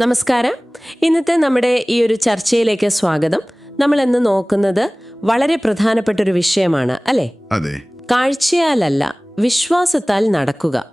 നമസ്കാരം. ഇന്നത്തെ നമ്മുടെ ഈ ഒരു ചർച്ചയിലേക്ക് സ്വാഗതം. നമ്മൾ ഇന്ന് നോക്കുന്നത് വളരെ പ്രധാനപ്പെട്ട ഒരു വിഷയമാണ് അല്ലേ? അതെ. കാഴ്ചയാലല്ല വിശ്വാസത്താൽ നടക്കുക.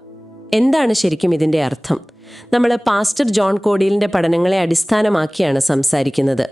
എന്താണ് ശരിക്കും ഇതിന്റെ അർത്ഥം? നമ്മൾ പാസ്റ്റർ ജോൺ കോടിയലിന്റെ പഠനങ്ങളെ അടിസ്ഥാനമാക്കിയാണ് സംസാരിക്കുന്നത്.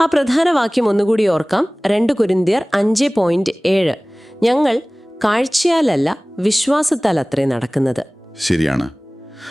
ആ പ്രധാന വാക്യം ഒന്നുകൂടി ഓർക്കാം. രണ്ട് കുരിന്തിയർ അഞ്ച് പോയിന്റ് ഏഴ്. ഞങ്ങൾ കാഴ്ചയാലല്ല വിശ്വാസത്താൽ അത്രേ നടക്കുന്നത്. ശരിയാണ്.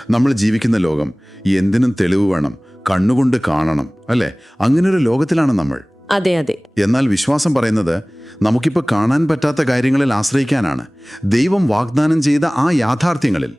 നമ്മൾ ജീവിക്കുന്ന ലോകം എന്തിനും തെളിവ് വേണം കണ്ണുകൊണ്ട് കാണണം അല്ലേ? അങ്ങനൊരു ലോകത്തിലാണ് നമ്മൾ. അതെ അതെ. എന്നാൽ വിശ്വാസം പറയുന്നത് നമുക്കിപ്പോൾ കാണാൻ പറ്റാത്ത കാര്യങ്ങളിൽ ആശ്രയിക്കാനാണ്. ദൈവം വാഗ്ദാനം ചെയ്ത ആ യാഥാർത്ഥ്യങ്ങളിൽ.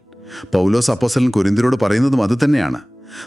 പൗലോസ് അപ്പോസലൻ കുരിന്തിരോട് പറയുന്നതും അത് തന്നെയാണ്.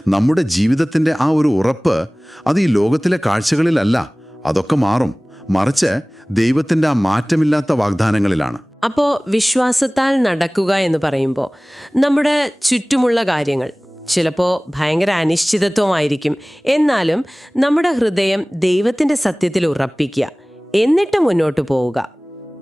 നമ്മുടെ ജീവിതത്തിന്റെ ആ ഒരു ഉറപ്പ് അത് ഈ ലോകത്തിലെ കാഴ്ചകളിലല്ല അതൊക്കെ മാറും. മറിച്ച് ദൈവത്തിന്റെ ആ മാറ്റമില്ലാത്ത വാഗ്ദാനങ്ങളിലാണ്. അപ്പോൾ വിശ്വാസത്താൽ നടക്കുക എന്ന് പറയുമ്പോൾ നമ്മുടെ ചുറ്റുമുള്ള കാര്യങ്ങൾ ചിലപ്പോൾ ഭയങ്കര അനിശ്ചിതത്വമായിരിക്കും. എന്നാലും നമ്മുടെ ഹൃദയം ദൈവത്തിന്റെ സത്യത്തിൽ ഉറപ്പിക്കുക എന്നിട്ട് മുന്നോട്ട് പോവുക.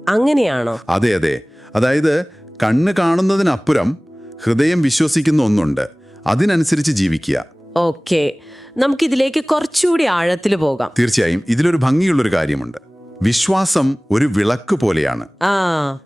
അങ്ങനെയാണോ? അതെ അതെ. അതായത് കണ്ണ് കാണുന്നതിനപ്പുറം ഹൃദയം വിശ്വസിക്കുന്ന ഒന്നുണ്ട്. അതിനനുസരിച്ച് ജീവിക്കുക. ഓക്കെ. നമുക്കിതിലേക്ക് കുറച്ചുകൂടി ആഴത്തിൽ പോകാം. തീർച്ചയായും. ഇതിലൊരു ഭംഗിയുള്ളൊരു കാര്യമുണ്ട്. വിശ്വാസം ഒരു വിളക്ക് പോലെയാണ്.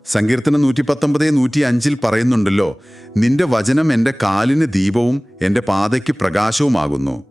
സങ്കീർത്തനം നൂറ്റി പത്തൊമ്പത് നൂറ്റി അഞ്ചിൽ പറയുന്നുണ്ടല്ലോ നിന്റെ വചനം എന്റെ കാലിന് ദീപവും എന്റെ പാതയ്ക്ക് പ്രകാശവുമാകുന്നു.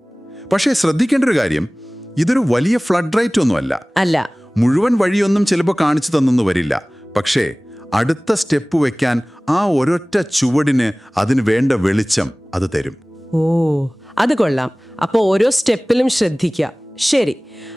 പക്ഷേ ശ്രദ്ധിക്കേണ്ട ഒരു കാര്യം ഇതൊരു വലിയ ഫ്ലഡ് റൈറ്റ് ഒന്നുമല്ല അല്ല. മുഴുവൻ വഴിയൊന്നും ചിലപ്പോൾ കാണിച്ചു തന്നെന്ന് വരില്ല. പക്ഷേ അടുത്ത സ്റ്റെപ്പ് വെക്കാൻ ആ ഒരൊറ്റ ചുവടിന് അതിന് വേണ്ട വെളിച്ചം അത് തരും. ഓ അത് കൊള്ളാം. അപ്പോൾ ഓരോ സ്റ്റെപ്പിലും ശ്രദ്ധിക്കുക ശരി.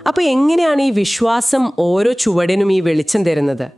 അപ്പോൾ എങ്ങനെയാണ് ഈ വിശ്വാസം ഓരോ ചുവടിനും ഈ വെളിച്ചം തരുന്നത്?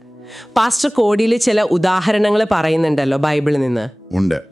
പാസ്റ്റർ കോടിയിൽ ചില ഉദാഹരണങ്ങൾ പറയുന്നുണ്ടല്ലോ ബൈബിളിൽ നിന്ന്. ഉണ്ട്.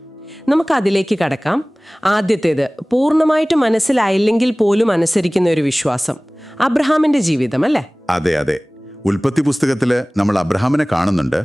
നമുക്ക് അതിലേക്ക് കടക്കാം. ആദ്യത്തേത് പൂർണമായിട്ട് മനസ്സിലായില്ലെങ്കിൽ പോലും അനുസരിക്കുന്ന ഒരു വിശ്വാസം. അബ്രഹാമിന്റെ ജീവിതം അല്ലേ? അതെ അതെ. ഉൽപ്പത്തി പുസ്തകത്തിൽ നമ്മൾ അബ്രഹാമിനെ കാണുന്നുണ്ട്.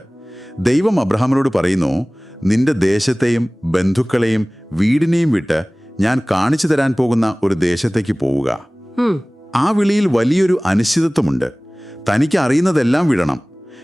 ദൈവം അബ്രഹാമിനോട് പറയുന്നു നിന്റെ ദേശത്തെയും ബന്ധുക്കളെയും വീടിനെയും വിട്ട് ഞാൻ കാണിച്ചു തരാൻ പോകുന്ന ഒരു ദേശത്തേക്ക് പോവുക. ആ വിളിയിൽ വലിയൊരു അനിശ്ചിതത്വമുണ്ട്. തനിക്ക് അറിയുന്നതെല്ലാം വിടണം.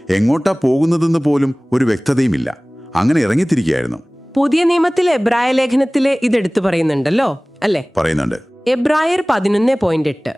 എങ്ങോട്ടാ പോകുന്നതെന്ന് പോലും ഒരു വ്യക്തതയുമില്ല. അങ്ങനെ ഇറങ്ങിത്തിരിക്കുകയായിരുന്നു. പുതിയ നിയമത്തിലെ എബ്രായ ലേഖനത്തിലെ ഇതെടുത്തു പറയുന്നുണ്ടല്ലോ അല്ലേ? പറയുന്നുണ്ട്. എബ്രായർ പതിനൊന്ന് പോയിന്റ് എട്ട്.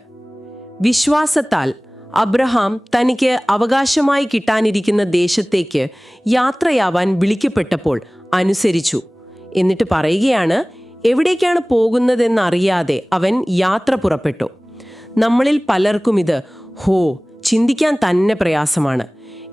വിശ്വാസത്താൽ അബ്രഹാം തനിക്ക് അവകാശമായി കിട്ടാനിരിക്കുന്ന ദേശത്തേക്ക് യാത്രയാവാൻ വിളിക്കപ്പെട്ടപ്പോൾ അനുസരിച്ചു. എന്നിട്ട് പറയുകയാണ് എവിടേക്കാണ് പോകുന്നതെന്നറിയാതെ അവൻ യാത്ര പുറപ്പെട്ടു. നമ്മളിൽ പലർക്കും ഇത് ഹോ ചിന്തിക്കാൻ തന്നെ പ്രയാസമാണ്.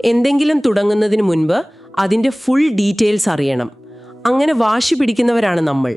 എന്തെങ്കിലും തുടങ്ങുന്നതിന് മുൻപ് അതിന്റെ ഫുൾ ഡീറ്റെയിൽസ് അറിയണം. അങ്ങനെ വാശി പിടിക്കുന്നവരാണ് നമ്മൾ.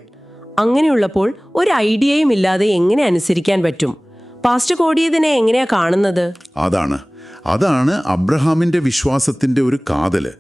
അങ്ങനെയുള്ളപ്പോൾ ഒരു ഐഡിയയും ഇല്ലാതെ എങ്ങനെ അനുസരിക്കാൻ പറ്റും? പാസ്റ്റ് കോടിയതിനെ എങ്ങനെയാ കാണുന്നത്? അതാണ്. അതാണ് അബ്രഹാമിന്റെ വിശ്വാസത്തിന്റെ ഒരു കാതൽ.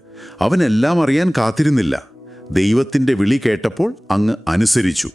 അവനെല്ലാം അറിയാൻ കാത്തിരുന്നില്ല. ദൈവത്തിന്റെ വിളി കേട്ടപ്പോൾ അങ്ങ് അനുസരിച്ചു.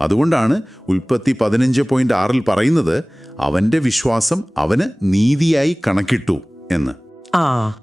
അതുകൊണ്ടാണ് ഉൽപ്പത്തി പതിനഞ്ച് പോയിന്റ് ആറിൽ പറയുന്നത് അവന്റെ വിശ്വാസം അവന് നീതിയായി കണക്കിട്ടു എന്ന്.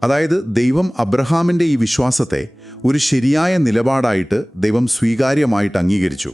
അതായത് ദൈവം അബ്രഹാമിന്റെ ഈ വിശ്വാസത്തെ ഒരു ശരിയായ നിലപാടായിട്ട് ദൈവം സ്വീകാര്യമായിട്ട് അംഗീകരിച്ചു.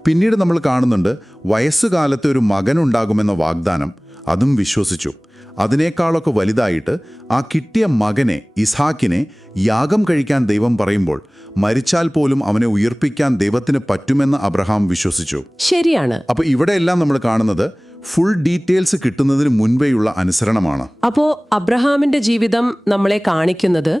പിന്നീട് നമ്മൾ കാണുന്നുണ്ട് വയസ്സുകാലത്ത് ഒരു മകനുണ്ടാകുമെന്ന വാഗ്ദാനം അതും വിശ്വസിച്ചു. അതിനേക്കാളൊക്കെ വലുതായിട്ട് ആ കിട്ടിയ മകനെ ഇസ്ഹാക്കിനെ യാഗം കഴിക്കാൻ ദൈവം പറയുമ്പോൾ മരിച്ചാൽ പോലും അവനെ ഉയർപ്പിക്കാൻ ദൈവത്തിന് പറ്റുമെന്ന് അബ്രഹാം വിശ്വസിച്ചു. ശരിയാണ്. അപ്പൊ ഇവിടെയെല്ലാം നമ്മൾ കാണുന്നത് ഫുൾ ഡീറ്റെയിൽസ് കിട്ടുന്നതിന് മുൻപേയുള്ള അനുസരണമാണ്. അപ്പോ അബ്രഹാമിന്റെ ജീവിതം നമ്മളെ കാണിക്കുന്നത്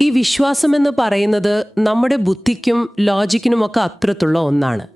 ഈ വിശ്വാസം എന്ന് പറയുന്നത് നമ്മുടെ ബുദ്ധിക്കും ലോജിക്കിനുമൊക്കെ അത്രത്തുള്ള ഒന്നാണ്.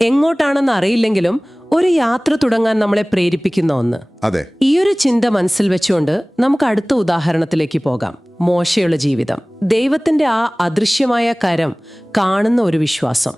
എങ്ങോട്ടാണെന്ന് അറിയില്ലെങ്കിലും ഒരു യാത്ര തുടങ്ങാൻ നമ്മളെ പ്രേരിപ്പിക്കുന്ന ഒന്ന്. അതെ. ഈ ഒരു ചിന്ത മനസ്സിൽ വെച്ചുകൊണ്ട് നമുക്ക് അടുത്ത ഉദാഹരണത്തിലേക്ക് പോകാം. മോശയുള്ള ജീവിതം. ദൈവത്തിന്റെ ആ അദൃശ്യമായ കരം കാണുന്ന ഒരു വിശ്വാസം.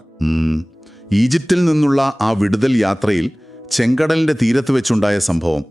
ഈജിപ്തിൽ നിന്നുള്ള ആ വിടുതൽ യാത്രയിൽ ചെങ്കടലിന്റെ തീരത്ത് വെച്ചുണ്ടായ സംഭവം.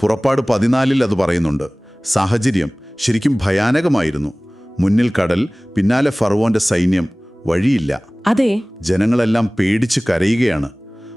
പുറപ്പാട് പതിനാലിൽ അത് പറയുന്നുണ്ട്. സാഹചര്യം ശരിക്കും ഭയാനകമായിരുന്നു. മുന്നിൽ കടൽ പിന്നാലെ ഫറവോന്റെ സൈന്യം. വഴിയില്ല. അതെ. ജനങ്ങളെല്ലാം പേടിച്ച് കരയുകയാണ്.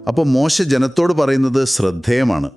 അപ്പോൾ മോശ ജനത്തോട് പറയുന്നത് ശ്രദ്ധേയമാണ്.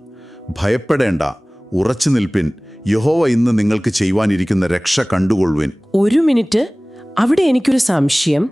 ഭയപ്പെടേണ്ട ഉറച്ചു നിൽപ്പിൻ. യഹോവ ഇന്ന് നിങ്ങൾക്ക് ചെയ്യുവാനിരിക്കുന്ന രക്ഷ കണ്ടുകൊള്ളുവിൻ. ഒരു മിനിറ്റ്. അവിടെ എനിക്കൊരു സംശയം.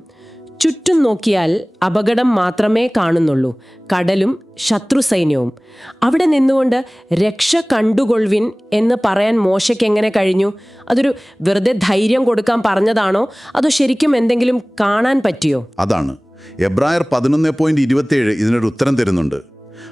ചുറ്റും നോക്കിയാൽ അപകടം മാത്രമേ കാണുന്നുള്ളൂ. കടലും ശത്രു സൈന്യവും അവിടെ നിന്നുകൊണ്ട് രക്ഷ കണ്ടുകൊള്ളുവിൻ എന്ന് പറയാൻ മോശയ്ക്ക് എങ്ങനെ കഴിഞ്ഞു? അതൊരു വെറുതെ ധൈര്യം കൊടുക്കാൻ പറഞ്ഞതാണോ? അതോ ശരിക്കും എന്തെങ്കിലും കാണാൻ പറ്റിയോ? അതാണ്. എബ്രായർ പതിനൊന്ന് പോയിന്റ് ഇരുപത്തിയേഴ് ഇതിനൊരു ഉത്തരം തരുന്നുണ്ട്.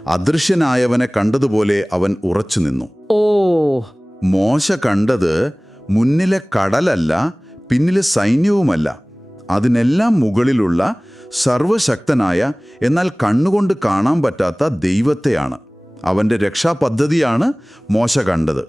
അദൃശ്യനായവനെ കണ്ടതുപോലെ അവൻ ഉറച്ചു നിന്നു. ഓ. മോശ കണ്ടത് മുന്നിലെ കടലല്ല പിന്നിലെ സൈന്യവുമല്ല. അതിനെല്ലാം മുകളിലുള്ള സർവശക്തനായ എന്നാൽ കണ്ണുകൊണ്ട് കാണാൻ പറ്റാത്ത ദൈവത്തെയാണ്. അവന്റെ രക്ഷാപദ്ധതിയാണ് മോശ കണ്ടത്.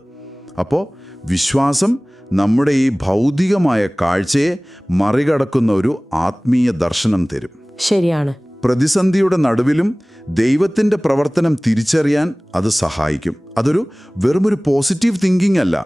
അപ്പോൾ വിശ്വാസം നമ്മുടെ ഈ ഭൗതികമായ കാഴ്ചയെ മറികടക്കുന്ന ഒരു ആത്മീയ ദർശനം തരും. ശരിയാണ്. പ്രതിസന്ധിയുടെ നടുവിലും ദൈവത്തിന്റെ പ്രവർത്തനം തിരിച്ചറിയാൻ അത് സഹായിക്കും. അതൊരു വെറുമൊരു പോസിറ്റീവ് തിങ്കിങ് അല്ല.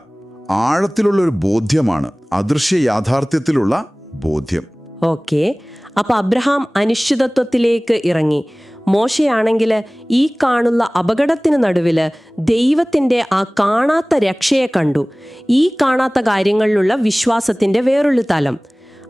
ആഴത്തിലുള്ള ഒരു ബോധ്യമാണ്. അദൃശ്യ യാഥാർത്ഥ്യത്തിലുള്ള ബോധ്യം. ഓക്കെ. അപ്പൊ അബ്രഹാം അനിശ്ചിതത്വത്തിലേക്ക് ഇറങ്ങി. മോശയാണെങ്കിൽ ഈ കാണുന്ന അപകടത്തിന് നടുവിൽ ദൈവത്തിന്റെ ആ കാണാത്ത രക്ഷയെ കണ്ടു. ഈ കാണാത്ത കാര്യങ്ങളിലുള്ള വിശ്വാസത്തിന്റെ വേറൊരു തലം.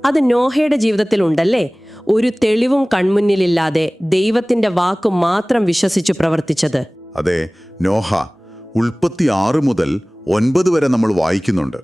അത് നോഹയുടെ ജീവിതത്തിൽ ഉണ്ടല്ലേ ഒരു തെളിവും കൺമുന്നിലില്ലാതെ ദൈവത്തിന്റെ വാക്ക് മാത്രം വിശ്വസിച്ചു പ്രവർത്തിച്ചത്. അതെ നോഹ ഉൽപ്പത്തി ആറ് മുതൽ ഒൻപത് വരെ നമ്മൾ വായിക്കുന്നുണ്ട്.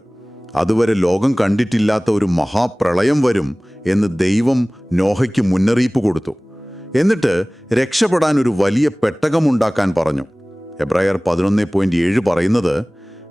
അതുവരെ ലോകം കണ്ടിട്ടില്ലാത്ത ഒരു മഹാപ്രളയം വരും എന്ന് ദൈവം നോഹയ്ക്ക് മുന്നറിയിപ്പ് കൊടുത്തു. എന്നിട്ട് രക്ഷപ്പെടാൻ ഒരു വലിയ പെട്ടകമുണ്ടാക്കാൻ പറഞ്ഞു. എബ്രായർ പതിനൊന്ന് പോയിന്റ് ഏഴ് പറയുന്നത്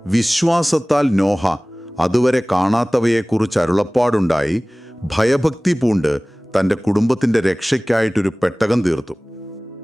വിശ്വാസത്താൽ നോഹ അതുവരെ കാണാത്തവയെക്കുറിച്ച് അരുളപ്പാടുണ്ടായി ഭയഭക്തി പൂണ്ട് തന്റെ കുടുംബത്തിന്റെ രക്ഷയ്ക്കായിട്ടൊരു പെട്ടകം തീർത്തു.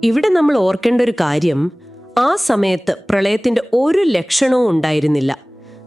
ഇവിടെ നമ്മൾ ഓർക്കേണ്ട ഒരു കാര്യം ആ സമയത്ത് പ്രളയത്തിന്റെ ഒരു ലക്ഷണവും ഉണ്ടായിരുന്നില്ല.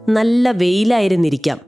നല്ല വെയിലായിരുന്നിരിക്കാം.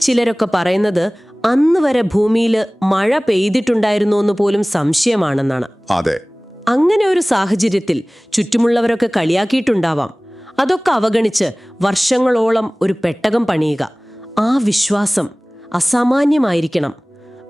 ചിലരൊക്കെ പറയുന്നത് അന്ന് വരെ ഭൂമിയിൽ മഴ പെയ്തിട്ടുണ്ടായിരുന്നു എന്ന് പോലും സംശയമാണെന്നാണ്. അതെ. അങ്ങനെ ഒരു സാഹചര്യത്തിൽ ചുറ്റുമുള്ളവരൊക്കെ കളിയാക്കിയിട്ടുണ്ടാവാം. അതൊക്കെ അവഗണിച്ച് വർഷങ്ങളോളം ഒരു പെട്ടകം പണിയുക. ആ വിശ്വാസം അസാമാന്യമായിരിക്കണം.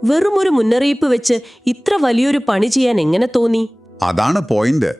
വെറും ഒരു മുന്നറിയിപ്പ് വെച്ച് ഇത്ര വലിയൊരു പണി ചെയ്യാൻ എങ്ങനെ തോന്നി? അതാണ് പോയിന്റ്.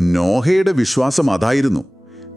നോഹയുടെ വിശ്വാസം അതായിരുന്നു.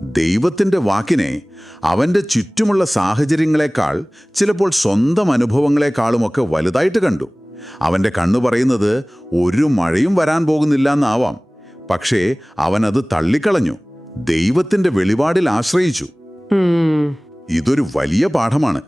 ദൈവത്തിന്റെ വാക്കിനെ അവന്റെ ചുറ്റുമുള്ള സാഹചര്യങ്ങളെക്കാൾ ചിലപ്പോൾ സ്വന്തം അനുഭവങ്ങളെക്കാളുമൊക്കെ വലുതായിട്ട് കണ്ടു. അവന്റെ കണ്ണു പറയുന്നത് ഒരു മഴയും വരാൻ പോകുന്നില്ല എന്നാവാം പക്ഷേ അവനത് തള്ളിക്കളഞ്ഞു. ദൈവത്തിന്റെ വെളിപാടിൽ ആശ്രയിച്ചു. ഇതൊരു വലിയ പാഠമാണ്.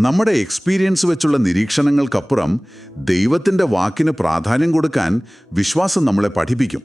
നമ്മുടെ എക്സ്പീരിയൻസ് വെച്ചുള്ള നിരീക്ഷണങ്ങൾക്കപ്പുറം ദൈവത്തിന്റെ വാക്കിന് പ്രാധാന്യം കൊടുക്കാൻ വിശ്വാസം നമ്മളെ പഠിപ്പിക്കും.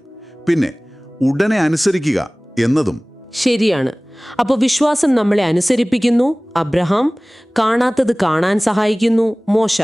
പിന്നെ ഉടനെ അനുസരിക്കുക എന്നതും. ശരിയാണ്. അപ്പോൾ വിശ്വാസം നമ്മളെ അനുസരിപ്പിക്കുന്നു. അബ്രഹാം കാണാത്തത് കാണാൻ സഹായിക്കുന്നു. മോശ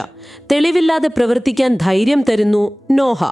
തെളിവില്ലാതെ പ്രവർത്തിക്കാൻ ധൈര്യം തരുന്നു നോഹ.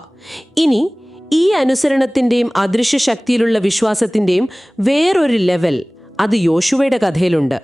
ഇനി ഈ അനുസരണത്തിന്റെയും അദൃശ്യ ശക്തിയിലുള്ള വിശ്വാസത്തിന്റെയും വേറൊരു ലെവൽ അത് യോശുവയുടെ കഥയിലുണ്ട്.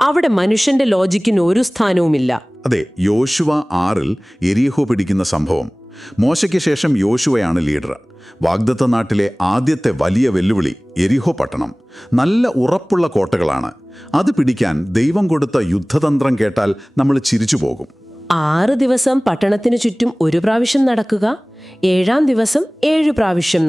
അവിടെ മനുഷ്യന്റെ ലോജിക്കിന് ഒരു സ്ഥാനവുമില്ല. അതെ യോശുവ ആറിൽ എരിയഹോ പിടിക്കുന്ന സംഭവം. മോശയ്ക്ക് ശേഷം യോശുവയാണ് ലീഡർ. വാഗ്ദത്ത നാട്ടിലെ ആദ്യത്തെ വലിയ വെല്ലുവിളി എരിഹോ പട്ടണം. നല്ല ഉറപ്പുള്ള കോട്ടകളാണ്. അത് പിടിക്കാൻ ദൈവം കൊടുത്ത യുദ്ധതന്ത്രം കേട്ടാൽ നമ്മൾ ചിരിച്ചു പോകും ആറ് ദിവസം പട്ടണത്തിന് ചുറ്റും ഒരു പ്രാവശ്യം നടക്കുക ഏഴാം ദിവസം ഏഴ് പ്രാവശ്യം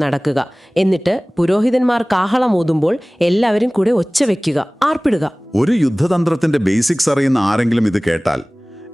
നടക്കുക. എന്നിട്ട് പുരോഹിതന്മാർ കാഹളം ഓതുമ്പോൾ എല്ലാവരും കൂടെ ഒച്ച വെക്കുക ആർപ്പിടുക. ഒരു യുദ്ധതന്ത്രത്തിന്റെ ബേസിക്സ് അറിയുന്ന ആരെങ്കിലും ഇത് കേട്ടാൽ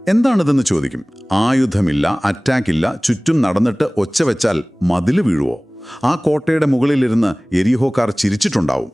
എന്താണിതെന്ന് ചോദിക്കും? ആയുധമില്ല അറ്റാക്കില്ല ചുറ്റും നടന്നിട്ട് ഒച്ച വെച്ചാൽ മതിൽ വീഴുവോ? ആ കോട്ടയുടെ മുകളിലിരുന്ന് എരിഹോക്കാർ ചിരിച്ചിട്ടുണ്ടാവും.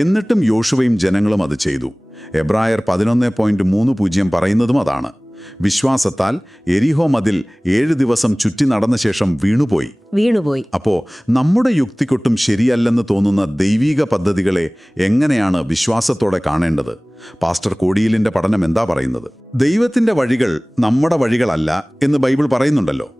എന്നിട്ടും യോശുവയും ജനങ്ങളും അത് ചെയ്തു. എബ്രായർ പതിനൊന്ന് പോയിന്റ് മൂന്ന് പൂജ്യം പറയുന്നതും അതാണ്. വിശ്വാസത്താൽ എരിഹോ മതിൽ ഏഴ് ദിവസം ചുറ്റി നടന്ന ശേഷം വീണുപോയി. വീണുപോയി. അപ്പോ നമ്മുടെ യുക്തിക്കൊട്ടും ശരിയല്ലെന്ന് തോന്നുന്ന ദൈവിക പദ്ധതികളെ എങ്ങനെയാണ് വിശ്വാസത്തോടെ കാണേണ്ടത്? പാസ്റ്റർ കോടിയിലിന്റെ പഠനം എന്താ പറയുന്നത്? ദൈവത്തിന്റെ വഴികൾ നമ്മുടെ വഴികളല്ല എന്ന് ബൈബിൾ പറയുന്നുണ്ടല്ലോ.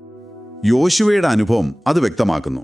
യോശുവയുടെ അനുഭവം അത് വ്യക്തമാക്കുന്നു.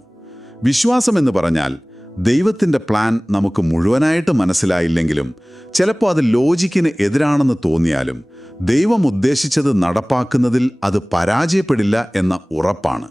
വിശ്വാസം എന്ന് പറഞ്ഞാൽ ദൈവത്തിന്റെ പ്ലാൻ നമുക്ക് മുഴുവനായിട്ട് മനസ്സിലായില്ലെങ്കിലും ചിലപ്പോൾ അത് ലോജിക്കിന് എതിരാണെന്ന് തോന്നിയാലും ദൈവം ഉദ്ദേശിച്ചത് നടപ്പാക്കുന്നതിൽ അത് പരാജയപ്പെടില്ല എന്ന ഉറപ്പാണ്.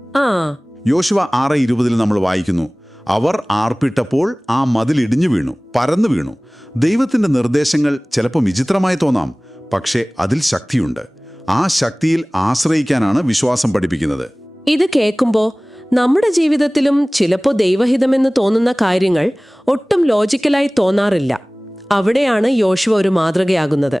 യോശുവ ആറ് ഇരുപതിൽ നമ്മൾ വായിക്കുന്നു അവർ ആർപ്പിട്ടപ്പോൾ ആ മതിലിടിഞ്ഞു വീണു പരന്നു വീണു. ദൈവത്തിന്റെ നിർദ്ദേശങ്ങൾ ചിലപ്പോൾ വിചിത്രമായി തോന്നാം പക്ഷേ അതിൽ ശക്തിയുണ്ട്. ആ ശക്തിയിൽ ആശ്രയിക്കാനാണ് വിശ്വാസം പഠിപ്പിക്കുന്നത്. ഇത് കേൾക്കുമ്പോൾ നമ്മുടെ ജീവിതത്തിലും ചിലപ്പോൾ ദൈവഹിതമെന്ന് തോന്നുന്ന കാര്യങ്ങൾ ഒട്ടും ലോജിക്കലായി തോന്നാറില്ല. അവിടെയാണ് യോശുവ ഒരു മാതൃകയാകുന്നത്.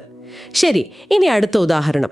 ശരി ഇനി അടുത്ത ഉദാഹരണം.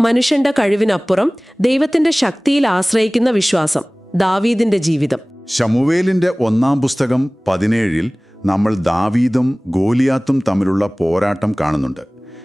മനുഷ്യന്റെ കഴിവിനപ്പുറം ദൈവത്തിന്റെ ശക്തിയിൽ ആശ്രയിക്കുന്ന വിശ്വാസം ദാവീദിന്റെ ജീവിതം. ശമുവേലിന്റെ ഒന്നാം പുസ്തകം പതിനേഴിൽ നമ്മൾ ദാവീദും ഗോലിയാത്തും തമ്മിലുള്ള പോരാട്ടം കാണുന്നുണ്ട്.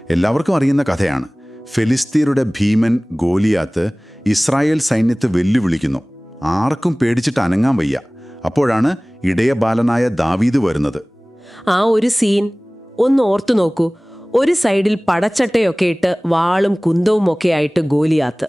എല്ലാവർക്കും അറിയുന്ന കഥയാണ്. ഫെലിസ്തീനയുടെ ഭീമൻ ഗോലിയാത്ത് ഇസ്രായേൽ സൈന്യത്തെ വെല്ലുവിളിക്കുന്നു. ആർക്കും പേടിച്ചിട്ട് അനങ്ങാൻ വയ്യ. അപ്പോഴാണ് ഇടയ ബാലനായ ദാവീദ് വരുന്നത്. ആ ഒരു സീൻ ഒന്ന് ഓർത്തു നോക്കൂ. ഒരു സൈഡിൽ പടച്ചട്ടയൊക്കെ ഇട്ട് വാളും കുന്തവും ഒക്കെ ആയിട്ട് ഗോലിയാത്ത്.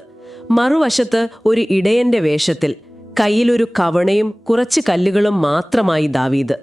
മറുവശത്ത് ഒരു ഇടയന്റെ വേഷത്തിൽ കയ്യിലൊരു കവണയും കുറച്ച് കല്ലുകളും മാത്രമായി ദാവീദ്.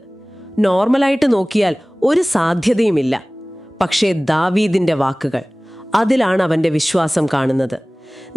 നോർമലായിട്ട് നോക്കിയാൽ ഒരു സാധ്യതയുമില്ല. പക്ഷേ ദാവീദിന്റെ വാക്കുകൾ അതിലാണ് അവന്റെ വിശ്വാസം കാണുന്നത്.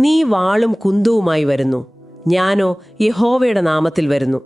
നീ വാളും കുന്തവുമായി വരുന്നു. ഞാനോ യഹോവയുടെ നാമത്തിൽ വരുന്നു.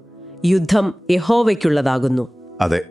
യുദ്ധം യഹോവയ്ക്കുള്ളതാകുന്നു. അതെ.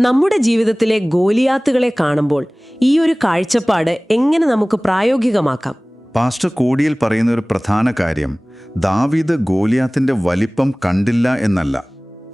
നമ്മുടെ ജീവിതത്തിലെ ഗോലിയാത്തുകളെ കാണുമ്പോൾ ഈ ഒരു കാഴ്ചപ്പാട് എങ്ങനെ നമുക്ക് പ്രായോഗികമാക്കാം? പാസ്റ്റർ കോടിയിൽ പറയുന്ന ഒരു പ്രധാന കാര്യം ദാവീദ് ഗോലിയാത്തിന്റെ വലിപ്പം കണ്ടില്ല എന്നല്ല.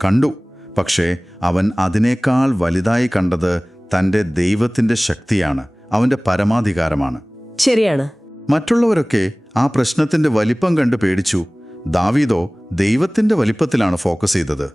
കണ്ടു പക്ഷേ അവൻ അതിനേക്കാൾ വലുതായി കണ്ടത് തന്റെ ദൈവത്തിന്റെ ശക്തിയാണ് അവന്റെ പരമാധികാരമാണ്. ശരിയാണ്. മറ്റുള്ളവരൊക്കെ ആ പ്രശ്നത്തിന്റെ വലിപ്പം കണ്ട് പേടിച്ചു ദാവീദോ ദൈവത്തിന്റെ വലിപ്പത്തിലാണ് ഫോക്കസ് ചെയ്തത്.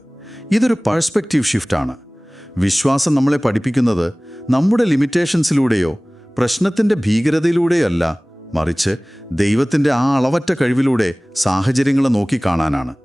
ഇതൊരു പെർസ്പെക്റ്റീവ് ഷിഫ്റ്റാണ് വിശ്വാസം നമ്മളെ പഠിപ്പിക്കുന്നത് നമ്മുടെ ലിമിറ്റേഷൻസിലൂടെയോ പ്രശ്നത്തിന്റെ ഭീകരതയിലൂടെയല്ല മറിച്ച് ദൈവത്തിന്റെ ആ അളവറ്റ കഴിവിലൂടെ സാഹചര്യങ്ങളെ നോക്കിക്കാണാനാണ്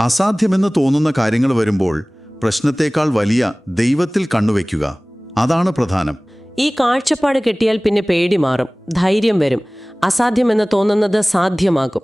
അസാധ്യമെന്ന് തോന്നുന്ന കാര്യങ്ങൾ വരുമ്പോൾ പ്രശ്നത്തേക്കാൾ വലിയ ദൈവത്തിൽ കണ്ണുവെക്കുക അതാണ് പ്രധാനം. ഈ കാഴ്ചപ്പാട് കിട്ടിയാൽ പിന്നെ പേടി മാറും. ധൈര്യം വരും. അസാധ്യമെന്ന് തോന്നുന്നത് സാധ്യമാകും.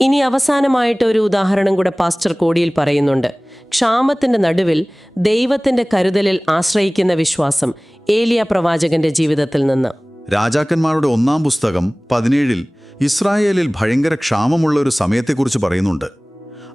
ഇനി അവസാനമായിട്ട് ഒരു ഉദാഹരണം കൂടെ പാസ്റ്റർ കോടിയിൽ പറയുന്നുണ്ട്. ക്ഷാമത്തിന്റെ നടുവിൽ ദൈവത്തിന്റെ കരുതലിൽ ആശ്രയിക്കുന്ന വിശ്വാസം ഏലിയ പ്രവാചകന്റെ ജീവിതത്തിൽ നിന്ന്. രാജാക്കന്മാരുടെ ഒന്നാം പുസ്തകം പതിനേഴിൽ ഇസ്രായേലിൽ ഭയങ്കര ക്ഷാമമുള്ള ഒരു സമയത്തെക്കുറിച്ച് പറയുന്നുണ്ട്.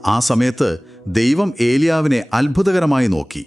ആ സമയത്ത് ദൈവം ഏലിയാവിനെ അത്ഭുതകരമായി നോക്കി.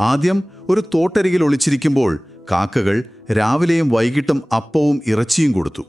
ആദ്യം ഒരു തോട്ടരികിൽ ഒളിച്ചിരിക്കുമ്പോൾ കാക്കകൾ രാവിലെയും വൈകിട്ടും അപ്പവും ഇറച്ചിയും കൊടുത്തു.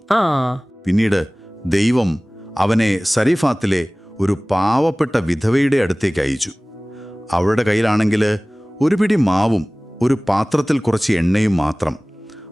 പിന്നീട് ദൈവം അവനെ സരീഫാത്തിലെ ഒരു പാവപ്പെട്ട വിധവയുടെ അടുത്തേക്ക് അയച്ചു. അവളുടെ കയ്യിലാണെങ്കിൽ ഒരു പിടി മാവും ഒരു പാത്രത്തിൽ കുറച്ച് എണ്ണയും മാത്രം.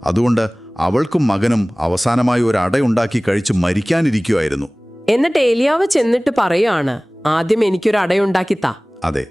അതുകൊണ്ട് അവൾക്കും മകനും അവസാനമായി ഒരു അടയുണ്ടാക്കി കഴിച്ച് മരിക്കാനിരിക്കുമായിരുന്നു എന്നിട്ട് ഏലിയാവ് ചെന്നിട്ട് പറയുകയാണ് ആദ്യം എനിക്കൊരു അടയുണ്ടാക്കി താ. അതെ.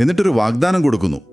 എന്നിട്ടൊരു വാഗ്ദാനം കൊടുക്കുന്നു.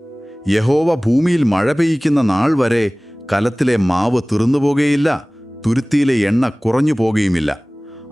യഹോവ ഭൂമിയിൽ മഴ പെയ്യിക്കുന്ന നാൾ വരെ കലത്തിലെ മാവ് തീർന്നു പോകുകയില്ല തുരുത്തിയിലെ എണ്ണ കുറഞ്ഞു പോകുകയുമില്ല.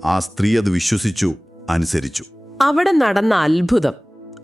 ആ സ്ത്രീ അത് വിശ്വസിച്ചു അനുസരിച്ചു. അവിടെ നടന്ന അത്ഭുതം.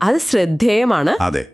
അത് ശ്രദ്ധേയമാണ്. അതെ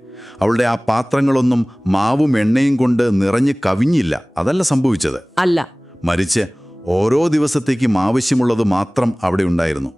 അവളുടെ ആ പാത്രങ്ങളൊന്നും മാവും എണ്ണയും കൊണ്ട് നിറഞ്ഞു കവിഞ്ഞില്ല. അതല്ല സംഭവിച്ചത്. അല്ല. മറിച്ച് ഓരോ ദിവസത്തേക്കും ആവശ്യമുള്ളത് മാത്രം അവിടെ ഉണ്ടായിരുന്നു.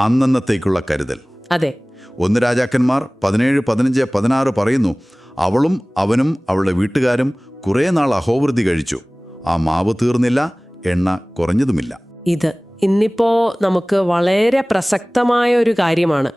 അന്നന്നത്തേക്കുള്ള കരുതൽ. അതെ. ഒന്ന് രാജാക്കന്മാർ പതിനേഴ് പതിനഞ്ച് പതിനാറ് പറയുന്നു അവളും അവനും അവളുടെ വീട്ടുകാരും കുറേ നാൾ അഹോവൃതി കഴിച്ചു. ആ മാവ് തീർന്നില്ല എണ്ണ കുറഞ്ഞതുമില്ല. ഇത് ഇന്നിപ്പോ നമുക്ക് വളരെ പ്രസക്തമായ ഒരു കാര്യമാണ്.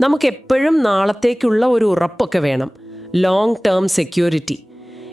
നമുക്ക് എപ്പോഴും നാളത്തേക്കുള്ള ഒരു ഉറപ്പൊക്കെ വേണം. ലോങ് ടേം സെക്യൂരിറ്റി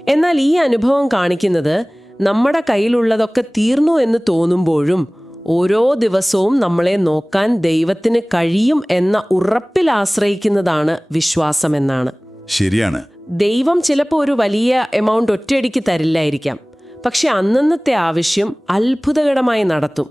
എന്നാൽ ഈ അനുഭവം കാണിക്കുന്നത് നമ്മുടെ കയ്യിലുള്ളതൊക്കെ തീർന്നു എന്ന് തോന്നുമ്പോഴും ഓരോ ദിവസവും നമ്മളെ നോക്കാൻ ദൈവത്തിന് കഴിയും എന്ന ഉറപ്പിൽ ആശ്രയിക്കുന്നതാണ് വിശ്വാസം എന്നാണ് ശരിയാണ്. ദൈവം ചിലപ്പോൾ ഒരു വലിയ എമൗണ്ട് ഒറ്റയടിക്ക് തരില്ലായിരിക്കാം. പക്ഷെ അന്നന്നത്തെ ആവശ്യം അത്ഭുതകരമായി നടത്തും.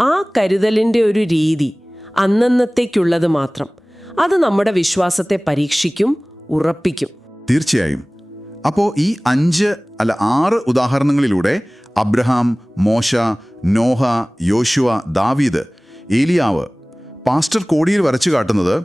ആ കരുതലിന്റെ ഒരു രീതി അന്നന്നത്തേക്കുള്ളത് മാത്രം. അത് നമ്മുടെ വിശ്വാസത്തെ പരീക്ഷിക്കും ഉറപ്പിക്കും. തീർച്ചയായും. അപ്പോൾ ഈ അഞ്ച് അല്ല ആറ് ഉദാഹരണങ്ങളിലൂടെ അബ്രഹാം മോശ നോഹ യോശുവ ദാവീദ് ഏലിയാവ് പാസ്റ്റർ കോടിയിൽ വരച്ചു കാട്ടുന്നത്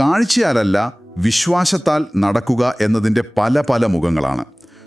കാഴ്ചയാലല്ല വിശ്വാസത്താൽ നടക്കുക എന്നതിന്റെ പല പല മുഖങ്ങളാണ്.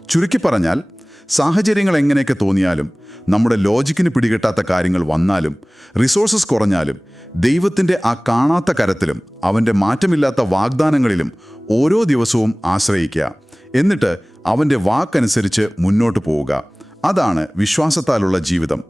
ചുരുക്കി പറഞ്ഞാൽ സാഹചര്യങ്ങൾ എങ്ങനെയൊക്കെ തോന്നിയാലും നമ്മുടെ ലോജിക്കിന് പിടികിട്ടാത്ത കാര്യങ്ങൾ വന്നാലും റിസോഴ്സസ് കുറഞ്ഞാലും ദൈവത്തിന്റെ ആ കാണാത്ത കരത്തിലും അവന്റെ മാറ്റമില്ലാത്ത വാഗ്ദാനങ്ങളിലും ഓരോ ദിവസവും ആശ്രയിക്കുക. എന്നിട്ട് അവന്റെ വാക്കനുസരിച്ച് മുന്നോട്ട് പോവുക. അതാണ് വിശ്വാസത്താലുള്ള ജീവിതം.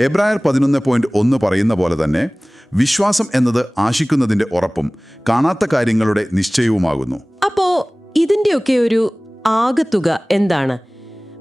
എബ്രായർ പതിനൊന്ന് പോയിന്റ് ഒന്ന് പറയുന്ന പോലെ തന്നെ വിശ്വാസം എന്നത് ആശിക്കുന്നതിന്റെ ഉറപ്പും കാണാത്ത കാര്യങ്ങളുടെ നിശ്ചയവുമാകുന്നു. അപ്പോ ഇതിന്റെയൊക്കെ ഒരു ആകത്തുക എന്താണ്?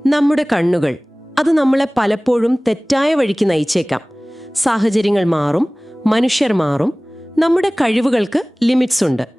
നമ്മുടെ കണ്ണുകൾ അത് നമ്മളെ പലപ്പോഴും തെറ്റായ വഴിക്ക് നയിച്ചേക്കാം. സാഹചര്യങ്ങൾ മാറും മനുഷ്യർ മാറും നമ്മുടെ കഴിവുകൾക്ക് ലിമിറ്റ്സ് ഉണ്ട്.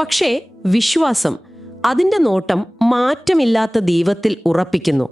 പക്ഷേ വിശ്വാസം അതിന്റെ നോട്ടം മാറ്റമില്ലാത്ത ദൈവത്തിൽ ഉറപ്പിക്കുന്നു.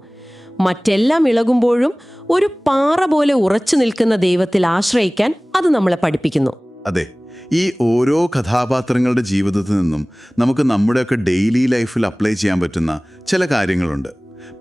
മറ്റെല്ലാം ഇളകുമ്പോഴും ഒരു പാറ പോലെ ഉറച്ചു നിൽക്കുന്ന ദൈവത്തിൽ ആശ്രയിക്കാൻ അത് നമ്മളെ പഠിപ്പിക്കുന്നു. അതെ ഈ ഓരോ കഥാപാത്രങ്ങളുടെ ജീവിതത്തിൽ നിന്നും നമുക്ക് നമ്മുടെയൊക്കെ ഡെയിലി ലൈഫിൽ അപ്ലൈ ചെയ്യാൻ പറ്റുന്ന ചില കാര്യങ്ങളുണ്ട്.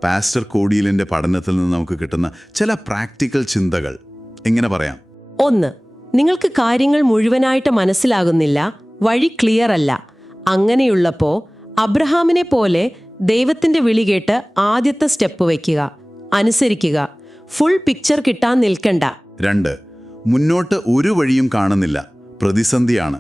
പാസ്റ്റർ കോടിയിലിന്റെ പഠനത്തിൽ നിന്ന് നമുക്ക് കിട്ടുന്ന ചില പ്രാക്ടിക്കൽ ചിന്തകൾ. എങ്ങനെ പറയാം? ഒന്ന് നിങ്ങൾക്ക് കാര്യങ്ങൾ മുഴുവനായിട്ട് മനസ്സിലാകുന്നില്ല വഴി ക്ലിയർ അല്ല അങ്ങനെയുള്ളപ്പോ അബ്രഹാമിനെ പോലെ ദൈവത്തിന്റെ വിളി കേട്ട് ആദ്യത്തെ സ്റ്റെപ്പ് വയ്ക്കുക അനുസരിക്കുക. ഫുൾ പിക്ചർ കിട്ടാൻ നിൽക്കണ്ട. രണ്ട് മുന്നോട്ട് ഒരു വഴിയും കാണുന്നില്ല. പ്രതിസന്ധിയാണ്.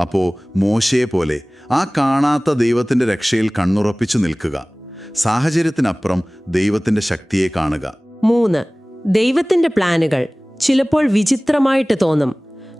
അപ്പോൾ മോശയെ പോലെ ആ കാണാത്ത ദൈവത്തിന്റെ രക്ഷയിൽ കണ്ണുറപ്പിച്ചു നിൽക്കുക. സാഹചര്യത്തിനപ്പുറം ദൈവത്തിന്റെ ശക്തിയെ കാണുക. മൂന്ന് ദൈവത്തിന്റെ പ്ലാനുകൾ ചിലപ്പോൾ വിചിത്രമായിട്ട് തോന്നും.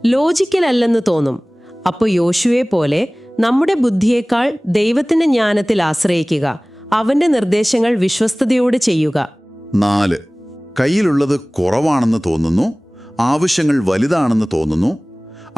ലോജിക്കൽ അല്ലെന്ന് തോന്നും. അപ്പോൾ യോശുവെ പോലെ നമ്മുടെ ബുദ്ധിയേക്കാൾ ദൈവത്തിന്റെ ജ്ഞാനത്തിൽ ആശ്രയിക്കുക. അവന്റെ നിർദ്ദേശങ്ങൾ വിശ്വസ്തയോടെ ചെയ്യുക. നാല്. കയ്യിലുള്ളത് കുറവാണെന്ന് തോന്നുന്നു ആവശ്യങ്ങൾ വലുതാണെന്ന് തോന്നുന്നു.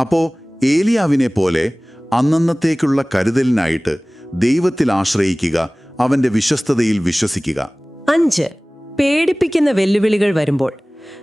അപ്പോൾ ഏലിയാവിനെ പോലെ അന്നന്നത്തേക്കുള്ള കരുതലിനായിട്ട് ദൈവത്തിൽ ആശ്രയിക്കുക അവന്റെ വിശ്വസ്തതയിൽ വിശ്വസിക്കുക. അഞ്ച്. പേടിപ്പിക്കുന്ന വെല്ലുവിളികൾ വരുമ്പോൾ.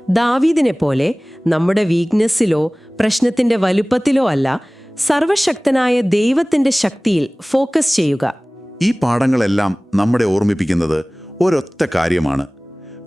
ദാവീദിനെ പോലെ നമ്മുടെ വീക്ക്നെസ്സിലോ പ്രശ്നത്തിന്റെ വലുപ്പത്തിലോ അല്ല സർവശക്തനായ ദൈവത്തിന്റെ ശക്തിയിൽ ഫോക്കസ് ചെയ്യുക. ഈ പാഠങ്ങളെല്ലാം നമ്മളെ ഓർമ്മിപ്പിക്കുന്നത് ഒരൊറ്റ കാര്യമാണ്.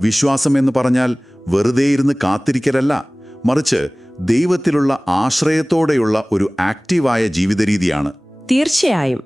വിശ്വാസം എന്ന് പറഞ്ഞാൽ വെറുതെ ഇരുന്ന് കാത്തിരിക്കലല്ല മറിച്ച് ദൈവത്തിലുള്ള ആശ്രയത്തോടെയുള്ള ഒരു ആക്റ്റീവായ ജീവിത രീതിയാണ് തീർച്ചയായും.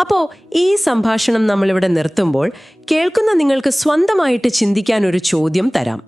അപ്പോൾ ഈ സംഭാഷണം നമ്മളിവിടെ നിർത്തുമ്പോൾ കേൾക്കുന്ന നിങ്ങൾക്ക് സ്വന്തമായിട്ട് ചിന്തിക്കാൻ ഒരു ചോദ്യം തരാം.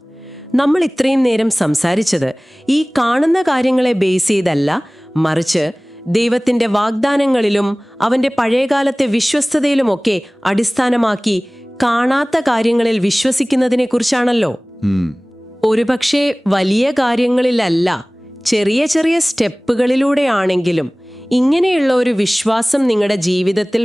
നമ്മൾ ഇത്രയും നേരം സംസാരിച്ചത് ഈ കാണുന്ന കാര്യങ്ങളെ ബേസ് ചെയ്തല്ല മറിച്ച് ദൈവത്തിന്റെ വാഗ്ദാനങ്ങളിലും അവന്റെ പഴയകാലത്തെ വിശ്വസ്തതയിലുമൊക്കെ അടിസ്ഥാനമാക്കി കാണാത്ത കാര്യങ്ങളിൽ വിശ്വസിക്കുന്നതിനെ കുറിച്ചാണല്ലോ ഉം, ഒരുപക്ഷെ വലിയ കാര്യങ്ങളിലല്ല ചെറിയ ചെറിയ സ്റ്റെപ്പുകളിലൂടെയാണെങ്കിലും ഇങ്ങനെയുള്ള ഒരു വിശ്വാസം നിങ്ങളുടെ ജീവിതത്തിൽ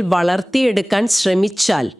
വളർത്തിയെടുക്കാൻ ശ്രമിച്ചാൽ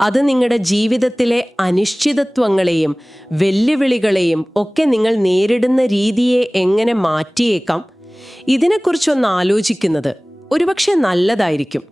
അത് നിങ്ങളുടെ ജീവിതത്തിലെ അനിശ്ചിതത്വങ്ങളെയും വെല്ലുവിളികളെയും ഒക്കെ നിങ്ങൾ നേരിടുന്ന രീതിയെ എങ്ങനെ മാറ്റിയേക്കാം? ഇതിനെക്കുറിച്ചൊന്ന് ആലോചിക്കുന്നത് ഒരുപക്ഷെ നല്ലതായിരിക്കും.